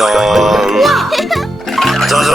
짜잔 짜잔.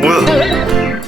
뭐야?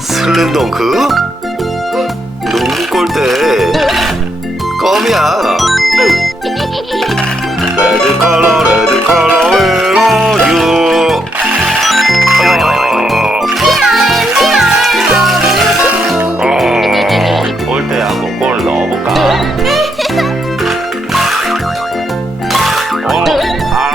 슬램덩크? 농구 골대. 껌이야. 레드 컬러 레드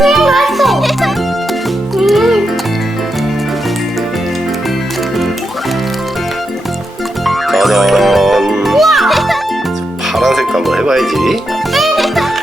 짜잔. 파란색 한번 해봐야지.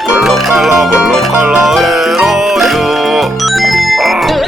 블루 컬러, 블루 컬러,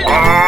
아.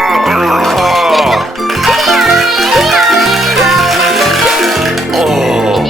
어.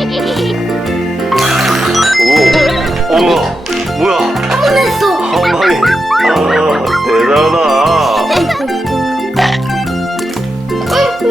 오, 우와, 뭐야?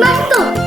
농